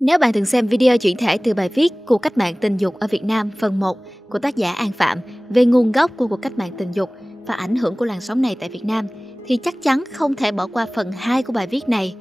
Nếu bạn từng xem video chuyển thể từ bài viết Cuộc cách mạng tình dục ở Việt Nam phần 1 của tác giả An Phạm về nguồn gốc của cuộc cách mạng tình dục và ảnh hưởng của làn sóng này tại Việt Nam, thì chắc chắn không thể bỏ qua phần 2 của bài viết này.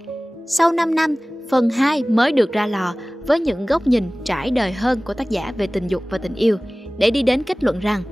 Sau 5 năm, phần 2 mới được ra lò với những góc nhìn trải đời hơn của tác giả về tình dục và tình yêu để đi đến kết luận rằng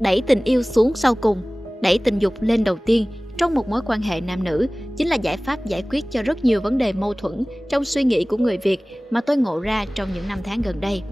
đẩy tình yêu xuống sau cùng, đẩy tình dục lên đầu tiên trong một mối quan hệ nam nữ chính là giải pháp giải quyết cho rất nhiều vấn đề mâu thuẫn trong suy nghĩ của người Việt mà tôi ngộ ra trong những năm tháng gần đây.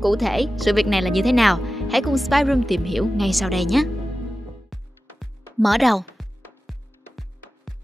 Cụ thể, sự việc này là như thế nào? Hãy cùng Spyroom tìm hiểu ngay sau đây nhé. Mở đầu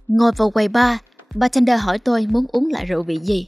Ngồi vào quầy bar, bartender hỏi tôi muốn uống loại rượu vị gì.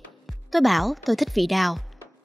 Tôi bảo tôi thích vị đào.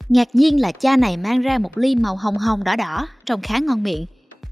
Ngạc nhiên là cha này mang ra một ly màu hồng hồng đỏ đỏ, trông khá ngon miệng.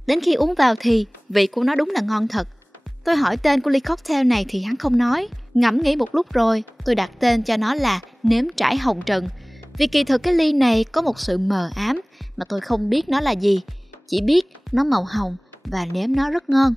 Đến khi uống vào thì vị của nó đúng là ngon thật. Tôi hỏi tên của ly cocktail này thì hắn không nói. Ngẫm nghĩ một lúc rồi, tôi đặt tên cho nó là nếm trải hồng trần. Vì kỳ thực cái ly này có một sự mờ ám mà tôi không biết nó là gì. Chỉ biết nó màu hồng và nếm nó rất ngon.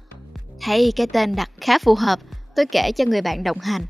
Thấy cái tên đặt khá phù hợp, tôi kể cho người bạn đồng hành.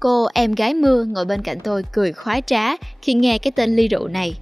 Cô em gái mưa ngồi bên cạnh tôi cười khoái trá khi nghe cái tên ly rượu này.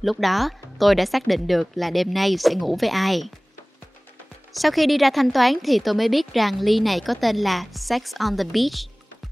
Lúc đó, tôi đã xác định được là đêm nay sẽ ngủ với ai. Sau khi đi ra thanh toán thì tôi mới biết rằng ly này có tên là Sex on the Beach.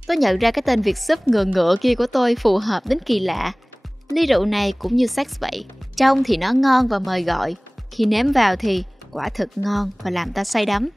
Tôi nhận ra cái tên việc súp ngựa ngựa kia của tôi phù hợp đến kỳ lạ. Ly rượu này cũng như sex vậy. Trong thì nó ngon và mời gọi. Khi nếm vào thì quả thực ngon và làm ta say đắm.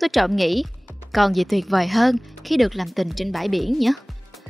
Tôi trộm nghĩ, còn gì tuyệt vời hơn khi được làm tình trên bãi biển nhé.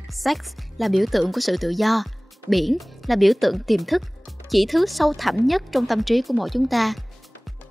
Sex là biểu tượng của sự tự do, biển là biểu tượng tiềm thức, chỉ thứ sâu thẳm nhất trong tâm trí của mỗi chúng ta –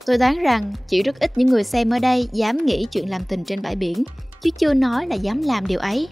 Tôi đoán rằng chỉ rất ít những người xem ở đây dám nghĩ chuyện làm tình trên bãi biển, chứ chưa nói là dám làm điều ấy.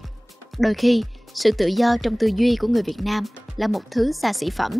Đôi khi, sự tự do trong tư duy của người Việt Nam là một thứ xa xỉ phẩm.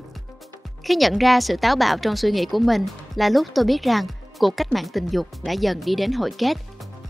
Khi nhận ra sự táo bạo trong suy nghĩ của mình là lúc tôi biết rằng cuộc cách mạng tình dục đã dần đi đến hồi kết.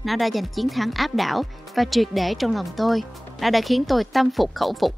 Nó đã giành chiến thắng áp đảo và triệt để trong lòng tôi. Nó đã khiến tôi tâm phục khẩu phục.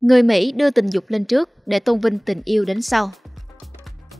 Người Mỹ đưa tình dục lên trước để tôn vinh tình yêu đến sau.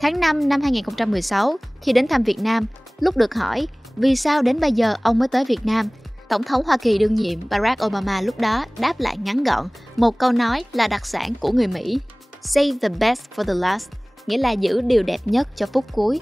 Tháng 5 năm 2016, khi đến thăm Việt Nam, lúc được hỏi vì sao đến bây giờ ông mới tới Việt Nam, Tổng thống Hoa Kỳ đương nhiệm Barack Obama lúc đó đáp lại ngắn gọn một câu nói là đặc sản của người Mỹ. Save the best for the last, nghĩa là giữ điều đẹp nhất cho phút cuối.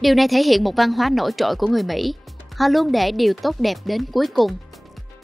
Điều này thể hiện một văn hóa nổi trội của người Mỹ. Họ luôn để điều tốt đẹp đến cuối cùng.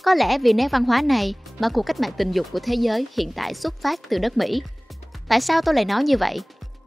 Có lẽ vì nét văn hóa này mà cuộc cách mạng tình dục của thế giới hiện tại xuất phát từ đất Mỹ. Tại sao tôi lại nói như vậy?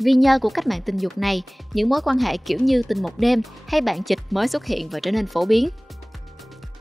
Vì nhờ của cách mạng tình dục này, những mối quan hệ kiểu như tình một đêm hay bạn chịch mới xuất hiện và trở nên phổ biến.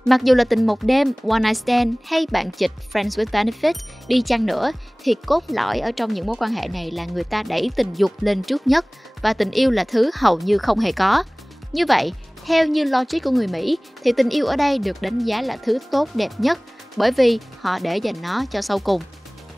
Mặc dù là tình một đêm, one night stand hay bạn chịch friends with benefit đi chăng nữa thì cốt lõi ở trong những mối quan hệ này là người ta đẩy tình dục lên trước nhất và tình yêu là thứ hầu như không hề có. Như vậy, theo như logic của người Mỹ thì tình yêu ở đây được đánh giá là thứ tốt đẹp nhất bởi vì họ để dành nó cho sau cùng.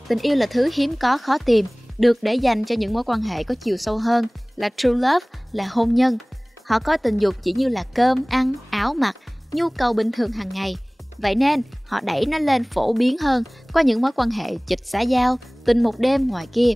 Tình yêu là thứ hiếm có khó tìm được để dành cho những mối quan hệ có chiều sâu hơn là true love, là hôn nhân. Họ coi tình dục chỉ như là cơm, ăn, áo mặc, nhu cầu bình thường hàng ngày. Vậy nên họ đẩy nó lên phổ biến hơn qua những mối quan hệ chịch xã giao, tình một đêm ngoài kia.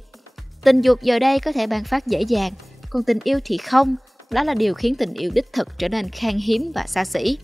Tình dục giờ đây có thể ban phát dễ dàng, còn tình yêu thì không. Đó là điều khiến tình yêu đích thực trở nên khan hiếm và xa xỉ.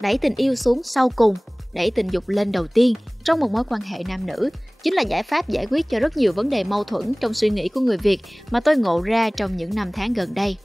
Đẩy tình yêu xuống sau cùng, đẩy tình dục lên đầu tiên trong một mối quan hệ nam nữ chính là giải pháp giải quyết cho rất nhiều vấn đề mâu thuẫn trong suy nghĩ của người Việt mà tôi ngộ ra trong những năm tháng gần đây.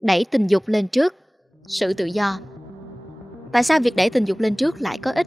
Đẩy tình dục lên trước Sự tự do Tại sao việc đẩy tình dục lên trước lại có ích?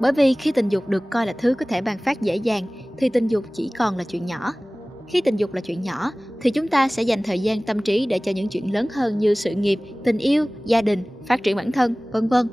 Bởi vì khi tình dục được coi là thứ có thể ban phát dễ dàng thì tình dục chỉ còn là chuyện nhỏ. Khi tình dục là chuyện nhỏ thì chúng ta sẽ dành thời gian tâm trí để cho những chuyện lớn hơn như sự nghiệp, tình yêu, gia đình, phát triển bản thân, vân vân.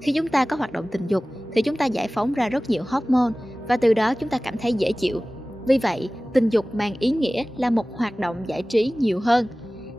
Khi chúng ta có hoạt động tình dục thì chúng ta giải phóng ra rất nhiều hormone và từ đó chúng ta cảm thấy dễ chịu. Vì vậy, tình dục mang ý nghĩa là một hoạt động giải trí nhiều hơn.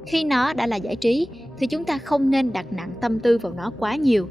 Khi nó đã là giải trí thì chúng ta không nên đặt nặng tâm tư vào nó quá nhiều.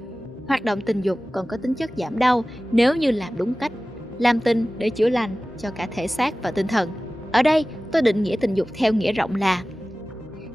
Hoạt động tình dục còn có tính chất giảm đau nếu như làm đúng cách, làm tình để chữa lành cho cả thể xác và tinh thần. Ở đây, tôi định nghĩa tình dục theo nghĩa rộng là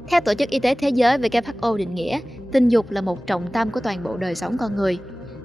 theo Tổ chức Y tế Thế giới WHO định nghĩa, tình dục là một trọng tâm của toàn bộ đời sống con người.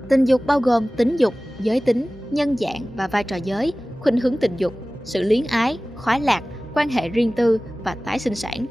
Tình dục bao gồm tính dục, giới tính, nhân dạng và vai trò giới, khuynh hướng tình dục, sự luyến ái, khoái lạc, quan hệ riêng tư và tái sinh sản.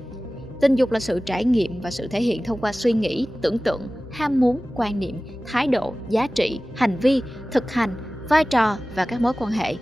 Tình dục là sự trải nghiệm và sự thể hiện thông qua suy nghĩ, tưởng tượng, ham muốn, quan niệm, thái độ, giá trị, hành vi, thực hành, vai trò và các mối quan hệ.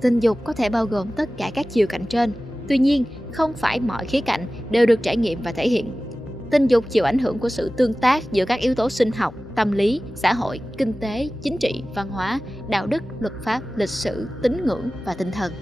Tình dục có thể bao gồm tất cả các chiều cạnh trên, tuy nhiên không phải mọi khía cạnh đều được trải nghiệm và thể hiện. Tình dục chịu ảnh hưởng của sự tương tác giữa các yếu tố sinh học, tâm lý, xã hội, kinh tế, chính trị, văn hóa, đạo đức, luật pháp, lịch sử, tín ngưỡng và tinh thần.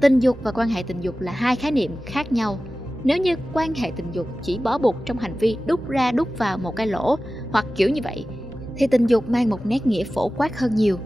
Tình dục và quan hệ tình dục là hai khái niệm khác nhau. Nếu như quan hệ tình dục chỉ bó buộc trong hành vi đút ra đút vào một cái lỗ hoặc kiểu như vậy, thì tình dục mang một nét nghĩa phổ quát hơn nhiều.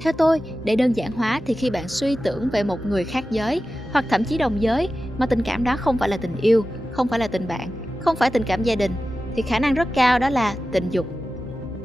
Theo tôi, để đơn giản hóa thì khi bạn suy tưởng về một người khác giới hoặc thậm chí đồng giới mà tình cảm đó không phải là tình yêu, không phải là tình bạn, không phải tình cảm gia đình thì khả năng rất cao đó là tình dục.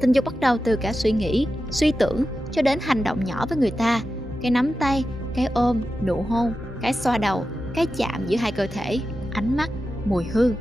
Tình dục bắt đầu từ cả suy nghĩ, suy tưởng cho đến hành động nhỏ với người ta, cái nắm tay, cái ôm, nụ hôn, cái xoa đầu, cái chạm giữa hai cơ thể, ánh mắt, mùi hương.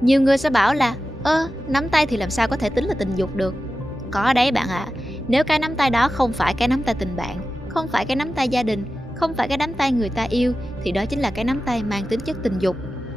Nhiều người sẽ bảo là ơ, nắm tay thì làm sao có thể tính là tình dục được? Có đấy bạn ạ, à. nếu cái nắm tay đó không phải cái nắm tay tình bạn, không phải cái nắm tay gia đình, không phải cái nắm tay người ta yêu thì đó chính là cái nắm tay mang tính chất tình dục.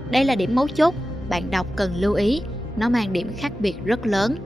Đây là điểm mấu chốt, bạn đọc cần lưu ý, nó mang điểm khác biệt rất lớn.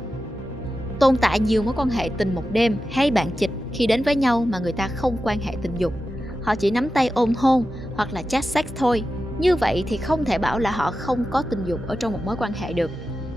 Tồn tại nhiều mối quan hệ tình một đêm hay bạn chịch khi đến với nhau mà người ta không quan hệ tình dục. Họ chỉ nắm tay ôm hôn hoặc là chat sex thôi. Như vậy thì không thể bảo là họ không có tình dục ở trong một mối quan hệ được.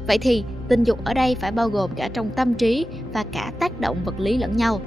Vậy thì tình dục ở đây phải bao gồm cả trong tâm trí và cả tác động vật lý lẫn nhau.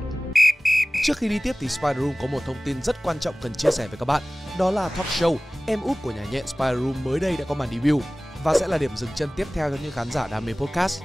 Trước khi đi tiếp thì Spider Room có một thông tin rất quan trọng cần chia sẻ với các bạn Đó là talk show. Em út của nhà nhện Spider Room mới đây đã có màn debut Và sẽ là điểm dừng chân tiếp theo cho những khán giả đam mê podcast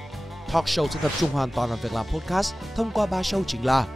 Talk show sẽ tập trung hoàn toàn vào việc làm podcast thông qua ba show chính là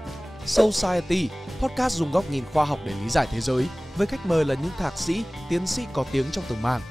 Society, podcast dùng góc nhìn khoa học để lý giải thế giới, với khách mời là những thạc sĩ, tiến sĩ có tiếng trong từng mảng.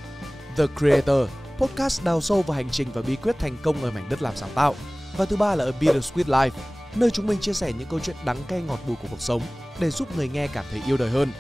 The Creator, podcast đào sâu vào hành trình và bí quyết thành công ở mảnh đất làm sáng tạo. Và thứ ba là A Bittersweet Life, nơi chúng mình chia sẻ những câu chuyện đắng cay ngọt bùi của cuộc sống để giúp người nghe cảm thấy yêu đời hơn.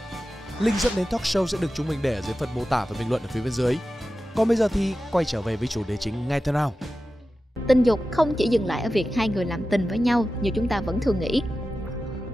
Link dẫn đến talk show sẽ được chúng mình để ở dưới phần mô tả và bình luận ở phía bên dưới. Còn bây giờ thì quay trở về với chủ đề chính ngay thế nào. Tình dục không chỉ dừng lại ở việc hai người làm tình với nhau như chúng ta vẫn thường nghĩ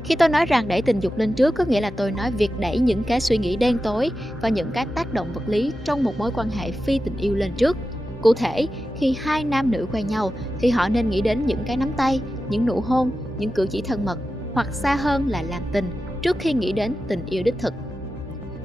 khi tôi nói rằng đẩy tình dục lên trước có nghĩa là tôi nói việc đẩy những cái suy nghĩ đen tối và những cái tác động vật lý trong một mối quan hệ phi tình yêu lên trước. Cụ thể, khi hai nam nữ quen nhau thì họ nên nghĩ đến những cái nắm tay, những nụ hôn, những cử chỉ thân mật hoặc xa hơn là làm tình trước khi nghĩ đến tình yêu đích thực.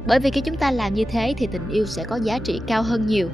Bởi vì khi chúng ta làm như thế thì tình yêu sẽ có giá trị cao hơn nhiều.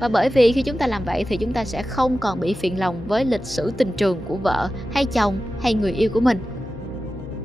Và bởi vì khi chúng ta làm vậy thì chúng ta sẽ không còn bị phiền lòng với lịch sử tình trường của vợ hay chồng hay người yêu của mình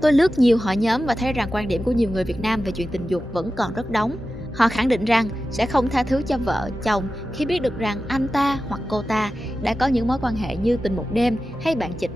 Tôi lướt nhiều hội nhóm và thấy rằng quan điểm của nhiều người Việt Nam về chuyện tình dục vẫn còn rất đóng. Họ khẳng định rằng sẽ không tha thứ cho vợ, chồng khi biết được rằng anh ta hoặc cô ta đã có những mối quan hệ như tình một đêm hay bạn chịch.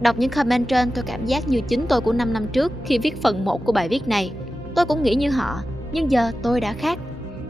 Đọc những comment trên tôi cảm giác như chính tôi của 5 năm trước khi viết phần 1 của bài viết này. Tôi cũng nghĩ như họ, nhưng giờ tôi đã khác.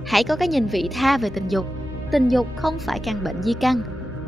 Hãy có cái nhìn vị tha về tình dục. Tình dục không phải căn bệnh di căn.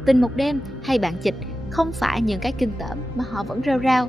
Tình một đêm hay bạn chịch không phải những cái kinh tởm mà họ vẫn rêu rao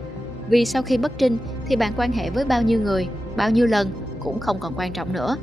vì sau khi bất trinh thì bạn quan hệ với bao nhiêu người, bao nhiêu lần cũng không còn quan trọng nữa.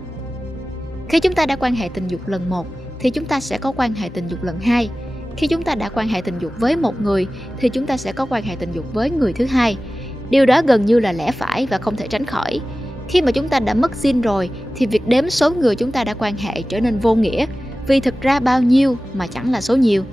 Khi chúng ta đã quan hệ tình dục lần một thì chúng ta sẽ có quan hệ tình dục lần hai. Khi chúng ta đã quan hệ tình dục với một người thì chúng ta sẽ có quan hệ tình dục với người thứ hai. Điều đó gần như là lẽ phải và không thể tránh khỏi. Khi mà chúng ta đã mất zin rồi thì việc đếm số người chúng ta đã quan hệ trở nên vô nghĩa vì thực ra bao nhiêu mà chẳng là số nhiều.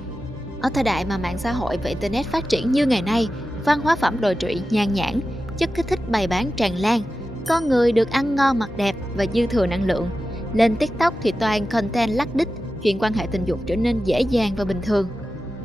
Ở thời đại mà mạng xã hội và internet phát triển như ngày nay văn hóa phẩm đồi trụy, nhàn nhãn, chất kích thích bày bán tràn lan, con người được ăn ngon mặc đẹp và dư thừa năng lượng. Lên TikTok thì toàn content lắc đích, chuyện quan hệ tình dục trở nên dễ dàng và bình thường.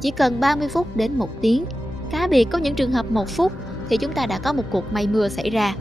Chỉ cần 30 phút đến một tiếng, cá biệt có những trường hợp một phút thì chúng ta đã có một cuộc mây mưa xảy ra.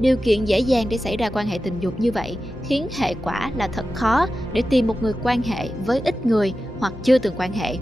Điều kiện dễ dàng để xảy ra quan hệ tình dục như vậy khiến hệ quả là thật khó để tìm một người quan hệ với ít người hoặc chưa từng quan hệ.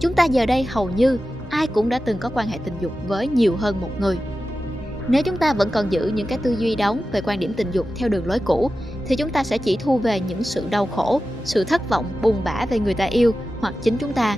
Chúng ta giờ đây hầu như ai cũng đã từng có quan hệ tình dục với nhiều hơn một người. Nếu chúng ta vẫn còn giữ những cái tư duy đóng về quan điểm tình dục theo đường lối cũ, thì chúng ta sẽ chỉ thu về những sự đau khổ, sự thất vọng, buồn bã về người ta yêu hoặc chính chúng ta.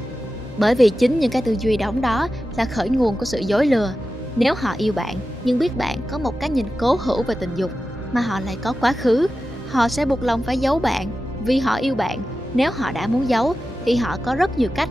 Bởi vì chính những cái tư duy đóng đó là khởi nguồn của sự dối lừa. Nếu họ yêu bạn, nhưng biết bạn có một cái nhìn cố hữu về tình dục, mà họ lại có quá khứ, họ sẽ buộc lòng phải giấu bạn vì họ yêu bạn. Nếu họ đã muốn giấu, thì họ có rất nhiều cách.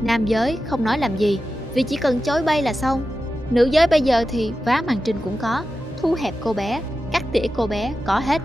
Nam giới không nói làm gì, vì chỉ cần chối bay là xong Nữ giới bây giờ thì vá màn trình cũng có Thu hẹp cô bé, cắt tỉa cô bé, có hết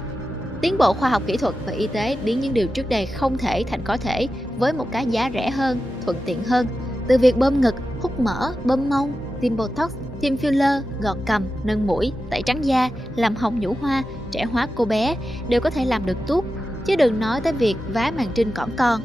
Tiến bộ khoa học kỹ thuật và y tế biến những điều trước đây không thể thành có thể với một cái giá rẻ hơn, thuận tiện hơn. Từ việc bơm ngực, hút mỡ, bơm mông, tiêm botox, tiêm filler, gọt cầm, nâng mũi, tẩy trắng da, làm hồng nhũ hoa, trẻ hóa cô bé đều có thể làm được tốt, chứ đừng nói tới việc vá màn trinh cỏn con.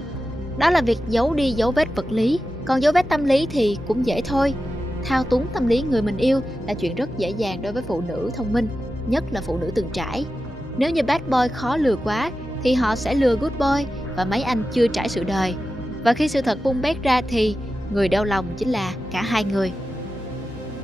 Đó là việc giấu đi dấu vết vật lý, còn dấu vết tâm lý thì cũng dễ thôi. Thao túng tâm lý người mình yêu là chuyện rất dễ dàng đối với phụ nữ thông minh, nhất là phụ nữ từng trải. Nếu như bad boy khó lừa quá thì họ sẽ lừa good boy và mấy anh chưa trải sự đời. Và khi sự thật bung bét ra thì người đau lòng chính là cả hai người.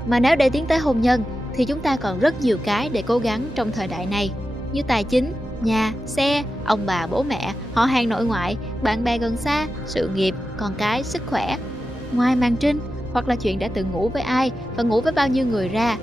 Mà nếu để tiến tới hôn nhân thì chúng ta còn rất nhiều cái để cố gắng trong thời đại này như tài chính, nhà, xe, ông bà, bố mẹ, họ hàng nội ngoại, bạn bè gần xa, sự nghiệp, con cái, sức khỏe. Ngoài màn trinh hoặc là chuyện đã từng ngủ với ai và ngủ với bao nhiêu người ra.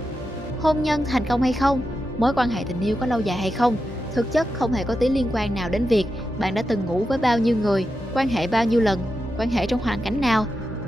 Hôn nhân thành công hay không, mối quan hệ tình yêu có lâu dài hay không, thực chất không hề có tí liên quan nào đến việc bạn đã từng ngủ với bao nhiêu người, quan hệ bao nhiêu lần, quan hệ trong hoàn cảnh nào.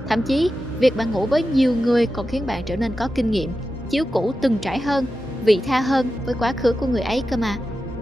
Thậm chí, việc bạn ngủ với nhiều người còn khiến bạn trở nên có kinh nghiệm, chiếu cũ từng trải hơn, vị tha hơn với quá khứ của người ấy cơ mà.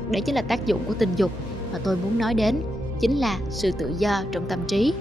Đấy chính là tác dụng của tình dục mà tôi muốn nói đến, chính là sự tự do trong tâm trí.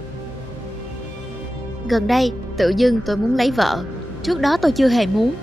Gần đây, tự dưng tôi muốn lấy vợ. Trước đó tôi chưa hề muốn.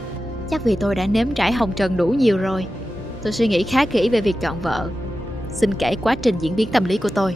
Chắc vì tôi đã nếm trải hồng trần đủ nhiều rồi. Tôi suy nghĩ khá kỹ về việc chọn vợ. Xin kể quá trình diễn biến tâm lý của tôi.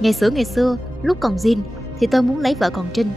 Ngày xưa ngày xưa, lúc còn Jin thì tôi muốn lấy vợ còn Trinh.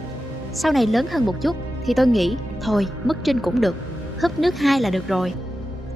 Sau này lớn hơn một chút thì tôi nghĩ thôi mất Trinh cũng được. Húp nước hai là được rồi.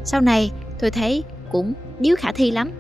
Sau này tôi thấy cũng điếu khả thi lắm.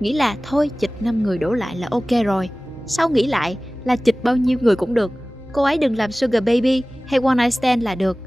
Nghĩ là thôi chịch năm người đổ lại là ok rồi. Sau nghĩ lại là chịch bao nhiêu người cũng được Cô ấy đừng làm sugar baby hay one night stand là được.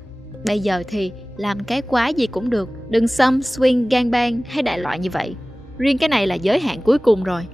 Bây giờ thì làm cái quá gì cũng được, đừng xâm, swing, gangbang hay đại loại như vậy. Riêng cái này là giới hạn cuối cùng rồi.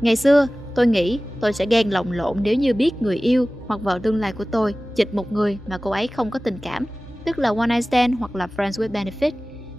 Ngày xưa, tôi nghĩ tôi sẽ ghen lồng lộn nếu như biết người yêu hoặc vợ tương lai của tôi chịch một người mà cô ấy không có tình cảm, tức là one night stand hoặc là friends with benefit.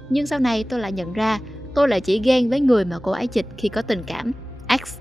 Nhưng sau này tôi lại nhận ra tôi lại chỉ ghen với người mà cô ấy chịch khi có tình cảm. X.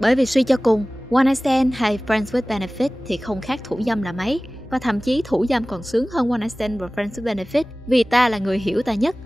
Bởi vì suy cho cùng, One Night Stand hay Friends with Benefit thì không khác thủ dâm là mấy và thậm chí thủ dâm còn sướng hơn One Night Stand và Friends with Benefit vì ta là người hiểu ta nhất.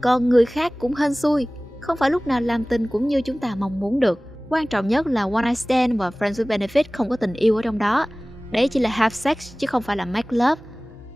Còn người khác cũng hên xui, không phải lúc nào làm tình cũng như chúng ta mong muốn được. Quan trọng nhất là One Night Stand và Friends with Benefit không có tình yêu ở trong đó. Đấy chỉ là have sex chứ không phải là make love.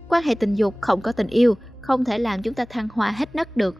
Quan hệ tình dục không có tình yêu không thể làm chúng ta thăng hoa hết nấc được.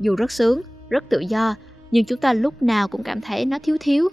Dù rất sướng, rất tự do, nhưng chúng ta lúc nào cũng cảm thấy nó thiếu thiếu.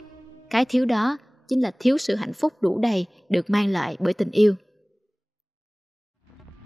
Cái thiếu đó chính là thiếu sự hạnh phúc đủ đầy được mang lại bởi tình yêu.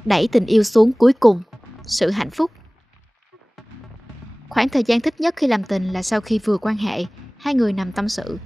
Đẩy tình yêu xuống cuối cùng, sự hạnh phúc. Khoảng thời gian thích nhất khi làm tình là sau khi vừa quan hệ, hai người nằm tâm sự.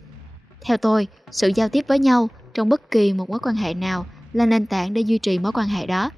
Theo tôi, sự giao tiếp với nhau trong bất kỳ một mối quan hệ nào là nền tảng để duy trì mối quan hệ đó.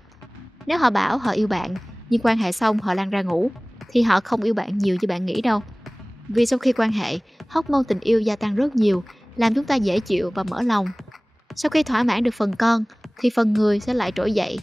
Nếu họ bảo họ yêu bạn, nhưng quan hệ xong họ lan ra ngủ, thì họ không yêu bạn nhiều như bạn nghĩ đâu. Vì sau khi quan hệ, hormone tình yêu gia tăng rất nhiều làm chúng ta dễ chịu và mở lòng. Sau khi thỏa mãn được phần con, thì phần người sẽ lại trỗi dậy.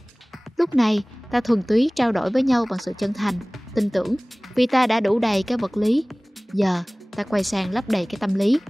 Lúc này, ta thuần túy trao đổi với nhau bằng sự chân thành, tin tưởng, vì ta đã đủ đầy cái vật lý. Giờ, ta quay sang lấp đầy cái tâm lý.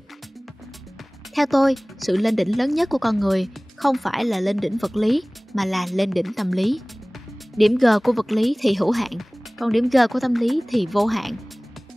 Theo tôi, sự lên đỉnh lớn nhất của con người không phải là lên đỉnh vật lý, mà là lên đỉnh tâm lý. Điểm G của vật lý thì hữu hạn, còn điểm G của tâm lý thì vô hạn.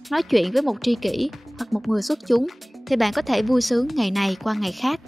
Nói chuyện với một tri kỷ hoặc một người xuất chúng thì bạn có thể vui sướng ngày này qua ngày khác.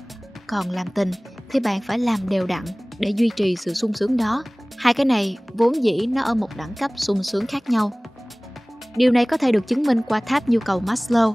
Còn làm tình thì bạn phải làm đều đặn để duy trì sự sung sướng đó. Hai cái này vốn dĩ nó ở một đẳng cấp sung sướng khác nhau. Điều này có thể được chứng minh qua tháp nhu cầu Maslow.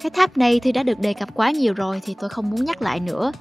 Cái tháp này thì đã được đề cập quá nhiều rồi thì tôi không muốn nhắc lại nữa.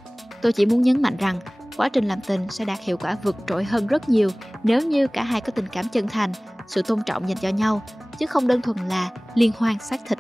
Tôi chỉ muốn nhấn mạnh rằng quá trình làm tình sẽ đạt hiệu quả vượt trội hơn rất nhiều nếu như cả hai có tình cảm chân thành, sự tôn trọng dành cho nhau, chứ không đơn thuần là liên hoan xác thịt.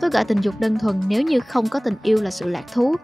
Tôi gọi tình dục đơn thuần nếu như không có tình yêu là sự lạc thú.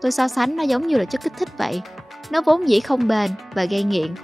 Tôi so sánh nó giống như là chất kích thích vậy. Nó vốn dĩ không bền và gây nghiện.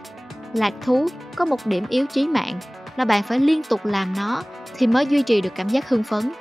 Lạc thú có một điểm yếu chí mạng là bạn phải liên tục làm nó thì mới duy trì được cảm giác hưng phấn.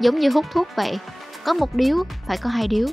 Giống như hút thuốc vậy, có một điếu phải có hai điếu.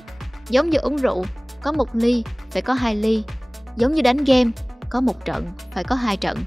Giống như uống rượu, có một ly phải có hai ly. Giống như đánh game, có một trận phải có hai trận.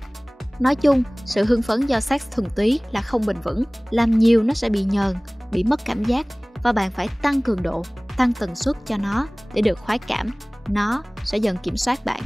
Nói chung, sự hưng phấn do sex thuần túy là không bền vững, làm nhiều nó sẽ bị nhờn, bị mất cảm giác và bạn phải tăng cường độ, tăng tần suất cho nó để được khoái cảm. Nó sẽ dần kiểm soát bạn.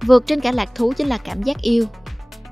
Vượt trên cả lạc thú chính là cảm giác yêu.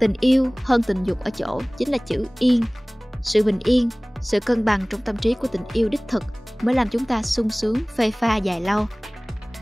Tình yêu hơn tình dục ở chỗ chính là chữ yên. Sự bình yên, sự cân bằng trong tâm trí của tình yêu đích thực mới làm chúng ta sung sướng, phê pha dài lâu.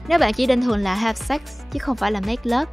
Nếu bạn chỉ đơn thuần là have sex chứ không phải là make love,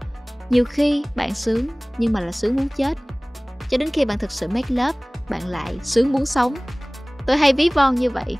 Nhiều khi bạn sướng nhưng mà là sướng muốn chết. Cho đến khi bạn thực sự make love, bạn lại sướng muốn sống. Tôi hay ví von như vậy.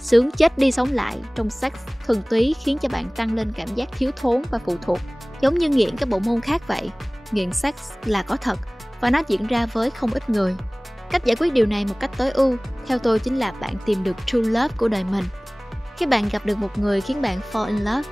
Sướng chết đi sống lại trong sex thuần túy khiến cho bạn tăng lên cảm giác thiếu thốn và phụ thuộc. Giống như nghiện các bộ môn khác vậy. Nghiện sex là có thật và nó diễn ra với không ít người. Cách giải quyết điều này một cách tối ưu, theo tôi chính là bạn tìm được true love của đời mình. Khi bạn gặp được một người khiến bạn fall in love,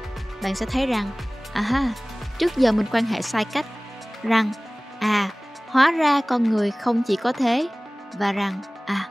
bạn sẽ thấy rằng, à ha, trước giờ mình quan hệ sai cách, rằng, à, hóa ra con người không chỉ có thế, và rằng, à,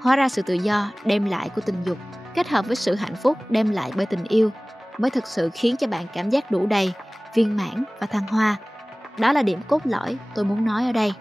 hóa ra sự tự do đem lại của tình dục kết hợp với sự hạnh phúc đem lại bởi tình yêu mới thực sự khiến cho bạn cảm giác đủ đầy, viên mãn và thăng hoa. Đó là điểm cốt lõi tôi muốn nói ở đây.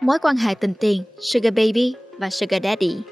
Mối quan hệ tình tiền, Sugar Baby và Sugar Daddy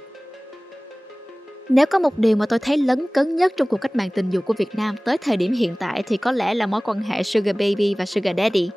nếu có một điều mà tôi thấy lấn cấn nhất trong cuộc cách mạng tình dục của Việt Nam tới thời điểm hiện tại thì có lẽ là mối quan hệ Sugar Baby và Sugar Daddy.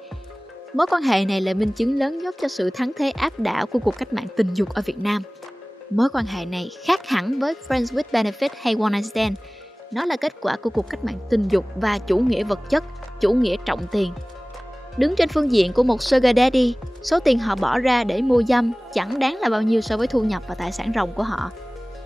Mối quan hệ này là minh chứng lớn nhất cho sự thắng thế áp đảo của cuộc cách mạng tình dục ở Việt Nam. Mối quan hệ này khác hẳn với Friends with Benefit hay One Night Stand. Nó là kết quả của cuộc cách mạng tình dục và chủ nghĩa vật chất, chủ nghĩa trọng tiền. Đứng trên phương diện của một Sugar Daddy, số tiền họ bỏ ra để mua dâm chẳng đáng là bao nhiêu so với thu nhập và tài sản ròng của họ.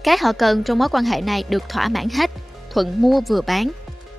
Cái họ cần trong mối quan hệ này được thỏa mãn hết, thuận mua vừa bán.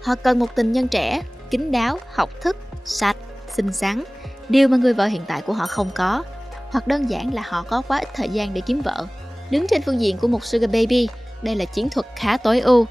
Họ cần một tình nhân trẻ, kín đáo, học thức, sạch, xinh xắn, điều mà người vợ hiện tại của họ không có. Hoặc đơn giản là họ có quá ít thời gian để kiếm vợ. Đứng trên phương diện của một sugar baby, đây là chiến thuật khá tối ưu.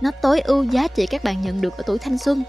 Nó tối ưu giá trị các bạn nhận được ở tuổi thanh xuân.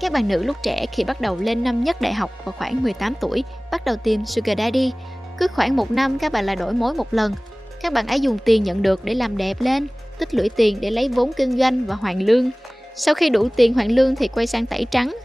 Các bạn nữ lúc trẻ khi bắt đầu lên năm nhất đại học vào khoảng 18 tuổi bắt đầu tìm sugar daddy. Cứ khoảng một năm các bạn lại đổi mối một lần các bạn ấy dùng tiền nhận được để làm đẹp lên, tích lũy tiền để lấy vốn kinh doanh và hoàn lương. Sau khi đủ tiền hoàn lương thì quay sang tẩy trắng.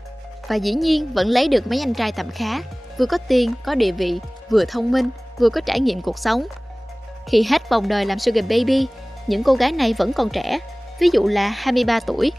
Và dĩ nhiên vẫn lấy được mấy anh trai tầm khá, vừa có tiền, có địa vị, vừa thông minh, vừa có trải nghiệm cuộc sống. Khi hết vòng đời làm sugar baby, những cô gái này vẫn còn trẻ, ví dụ là 23 tuổi.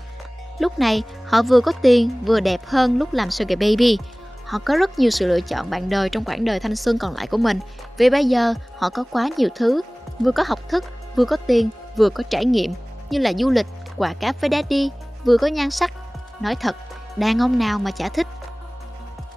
Lúc này, họ vừa có tiền, vừa đẹp hơn lúc làm sugar baby. Họ có rất nhiều sự lựa chọn bạn đời trong quãng đời thanh xuân còn lại của mình. Vì bây giờ, họ có quá nhiều thứ vừa có học thức, vừa có tiền, vừa có trải nghiệm như là du lịch, quà cáp với daddy, vừa có nhan sắc. Nói thật, đàn ông nào mà chả thích.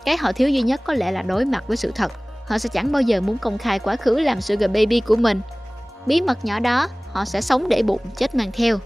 Cái họ thiếu duy nhất có lẽ là đối mặt với sự thật. Họ sẽ chẳng bao giờ muốn công khai quá khứ làm sugar baby của mình. Bí mật nhỏ đó, họ sẽ sống để bụng, chết mang theo.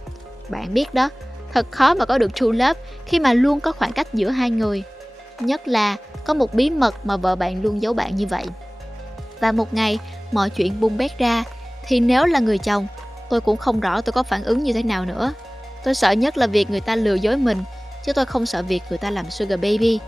Bạn biết đó, thật khó mà có được true love khi mà luôn có khoảng cách giữa hai người. Nhất là có một bí mật mà vợ bạn luôn giấu bạn như vậy. Và một ngày, mọi chuyện bung bét ra thì nếu là người chồng tôi cũng không rõ tôi có phản ứng như thế nào nữa tôi sợ nhất là việc người ta lừa dối mình chứ tôi không sợ việc người ta làm sugar baby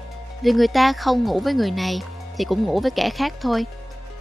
vì người ta không ngủ với người này thì cũng ngủ với kẻ khác thôi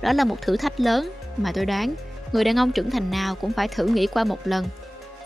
đó là một thử thách lớn mà tôi đoán người đàn ông trưởng thành nào cũng phải thử nghĩ qua một lần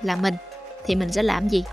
là mình thì mình sẽ làm gì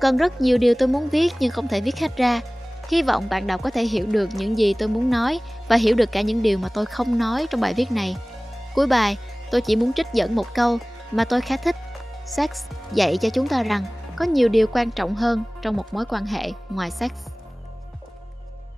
còn rất nhiều điều tôi muốn viết nhưng không thể viết hết ra hy vọng bạn đọc có thể hiểu được những gì tôi muốn nói và hiểu được cả những điều mà tôi không nói trong bài viết này Cuối bài, tôi chỉ muốn trích dẫn một câu mà tôi khá thích. Sex dạy cho chúng ta rằng có nhiều điều quan trọng hơn trong một mối quan hệ ngoài sex.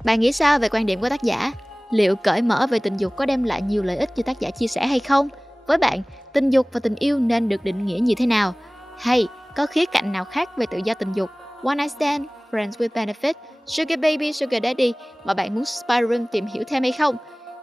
Bạn nghĩ sao về quan điểm của tác giả? Liệu cởi mở về tình dục có đem lại nhiều lợi ích như tác giả chia sẻ hay không? Với bạn, tình dục và tình yêu nên được định nghĩa như thế nào? Hay có khía cạnh nào khác về tự do tình dục? One night stand, friends with benefit, sugar baby, sugar daddy mà bạn muốn Spy Room tìm hiểu thêm hay không?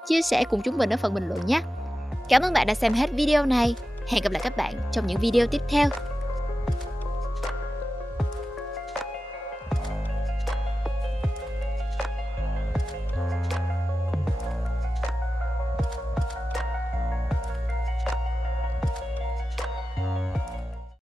Chia sẻ cùng chúng mình ở phần bình luận nhé! Cảm ơn bạn đã xem hết video này. Hẹn gặp lại các bạn trong những video tiếp theo.